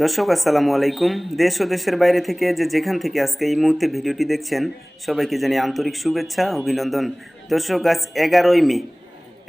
দর্শক, আসসালামু আলাইকুম। দেশ ও দেশের বাইরে থেকে যে যেখান থেকে আজকে এই মুহূর্তে ভিডিওটি দেখছেন, সবাইকে জানি আন্তরিক শুভেচ্ছা, অভিনন্দন। দর্শক, আজ এগারোই মে।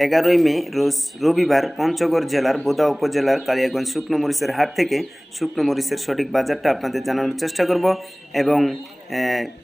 এগারোই মে, রোজ রবিবার পঞ্চগড় জেলার বোদা উপজেলার কালিয়াগঞ্জ শুকনো মরিচের হাট থেকে শুকনো মরিচের সঠিক বাজারটা আপনাদের জানানোর চেষ্টা করব এবং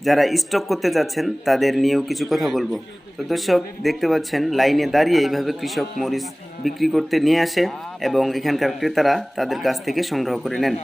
যারা স্টক করতে যাচ্ছেন, তাদের নিয়েও কিছু কথা বলব। তো দর্শক, দেখতে পাচ্ছেন, লাইনে দাঁড়িয়ে এইভাবে কৃষক মরিচ বিক্রি করতে নিয়ে আসে এবং এখানকার ক্রেতারা তাদের কাছ থেকে সংগ্রহ করে নেন।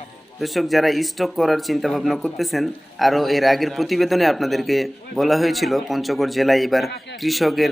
দর্শক, যারা স্টক করার চিন্তা ভাবনা করতেছেন, আরও এর আগের প্রতিবেদনে আপনাদেরকে বলা হয়েছিল, পঞ্চগড় জেলায় এবার কৃষকের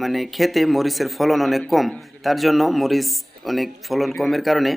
মানে খেতে মরিচের ফলন অনেক কম। তার জন্য মরিচ অনেক ফলন কমের কারণে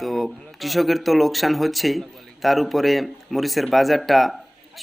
তো কৃষকের তো লোকসান হচ্ছেই, তার উপরে মরিচের বাজারটা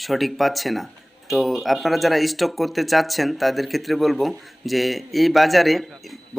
সঠিক পাচ্ছে না। তো আপনারা যারা স্টক করতে চাচ্ছেন, তাদের ক্ষেত্রে বলব যে, এই বাজারে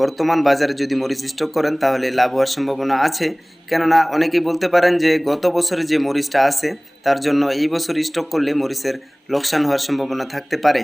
বর্তমান বাজারে যদি মরিচ স্টক করেন, তাহলে লাভ হওয়ার সম্ভাবনা আছে। কেননা, অনেকেই বলতে পারেন যে, গত বছরে যে মরিচটা আছে, তার জন্য এই বছর স্টক করলে মরিচের লোকসান হওয়ার সম্ভাবনা থাকতে পারে।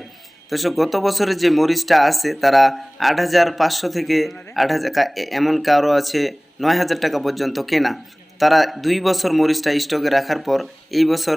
তো গত বছরে যে মরিচটা আছে, তারা আট হাজার পাঁচশো থেকে আট হাজার এমন কারও আছে নয় হাজার টাকা পর্যন্ত কেনা। তারা দুই বছর মরিচটা স্টকে রাখার পর, এই বছর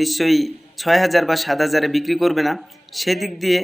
নিশ্চয়ই ছয় হাজার বা সাত হাজারে বিক্রি করবে না। সেদিক দিয়ে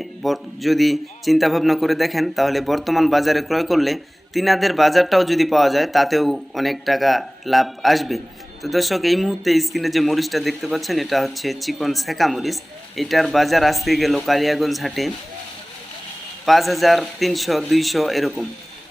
যদি চিন্তা ভাবনা করে দেখেন, তাহলে বর্তমান বাজারে ক্রয় করলে তিনাদের বাজারটাও যদি পাওয়া যায়, তাতেও অনেক টাকা লাভ আসবে। তো দর্শক, এই মুহূর্তে স্ক্রিনে যে মরিচটা দেখতে পাচ্ছেন, এটা হচ্ছে চিকন সেকা মরিচ। এটার বাজার আজকে গেল কালিয়াগঞ্জ হাটে পাঁচ হাজার তিনশো দুইশো এরকম।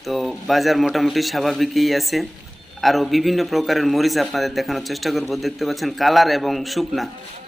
তো বাজার মোটামুটি স্বাভাবিকই আছে। আরও বিভিন্ন প্রকারের মরিচ আপনাদের দেখানোর চেষ্টা করব। দেখতে পাচ্ছেন কালার এবং শুকনা,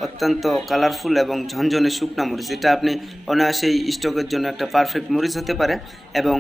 অত্যন্ত কালারফুল এবং ঝনঝনে শুকনা মরিচ। এটা আপনি অনায়াসেই স্টকের জন্য একটা পারফেক্ট মরিচ হতে পারে এবং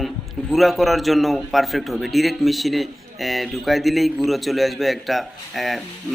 গুঁড়া করার জন্য পারফেক্ট হবে। ডিরেক্ট মেশিনে ঢুকাই দিলেই গুঁড়ো চলে আসবে, একটা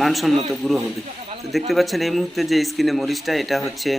মানসম্মত গুঁড়ো হবে। তো দেখতে পাচ্ছেন এই মুহূর্তে যে স্ক্রিনে মরিচটা, এটা হচ্ছে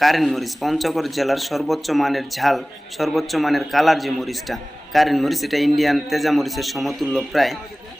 কারেন্ট মরিচ। পঞ্চগড় জেলার সর্বোচ্চ মানের ঝাল, সর্বোচ্চ মানের কালার যে মরিচটা, কারেন্ট মরিচ, এটা ইন্ডিয়ান তেজা মরিচের সমতুল্য প্রায়।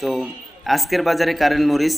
তো আজকের বাজারে কারেন্ট মরিচ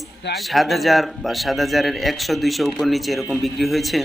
সাত হাজার বা সাত হাজারের একশো, দুইশো উপর নিচে এরকম বিক্রি হয়েছে।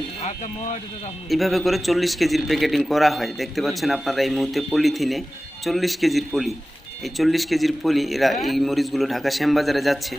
এইভাবে করে চল্লিশ কেজির প্যাকেটিং করা হয়। দেখতে পাচ্ছেন আপনারা এই মুহূর্তে পলিথিনে চল্লিশ কেজির পলি। এই চল্লিশ কেজির পলি, এরা এই মরিচগুলো ঢাকা শ্যামবাজারে যাচ্ছে।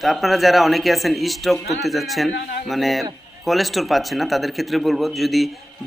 তো আপনারা যারা অনেকে আছেন স্টক করতে যাচ্ছেন মানে কোলেস্টোর পাচ্ছে না, তাদের ক্ষেত্রে বলব যদি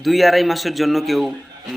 দুই আড়াই মাসের জন্য কেউ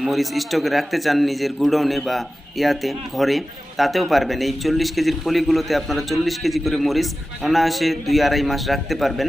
মরিচ স্টকে রাখতে চান নিজের গুডাউনে বা ইয়াতে, ঘরে, তাতেও পারবেন। এই চল্লিশ কেজির পলিগুলোতে আপনারা চল্লিশ কেজি করে মরিচ অনায়াসে দুই আড়াই মাস রাখতে পারবেন।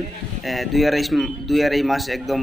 দুই আড়াই দুই আড়াই মাস একদম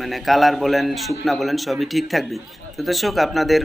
মানে কালার বলেন শুকনা বলেন সবই ঠিক থাকবে তো দর্শক আপনাদের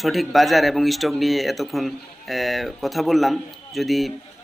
সঠিক বাজার এবং স্টক নিয়ে এতক্ষণ কথা বললাম। যদি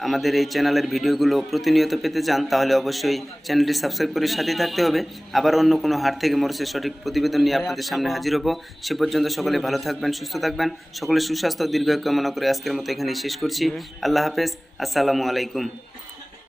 আমাদের এই চ্যানেলের ভিডিওগুলো প্রতিনিয়ত পেতে চান তাহলে অবশ্যই চ্যানেলটি সাবস্ক্রাইব করে সাথেই থাকতে হবে। আবার অন্য কোনো হাট থেকে মরসের সঠিক প্রতিবেদন নিয়ে আপনাদের সামনে হাজির হব। সে পর্যন্ত সকলে ভালো থাকবেন সুস্থ থাকবেন। সকলে সুস্বাস্থ্য দীর্ঘ কামনা করে আজকের মতো এখানেই শেষ করছি। আল্লাহ হাফেজ। আসসালামু আলাইকুম।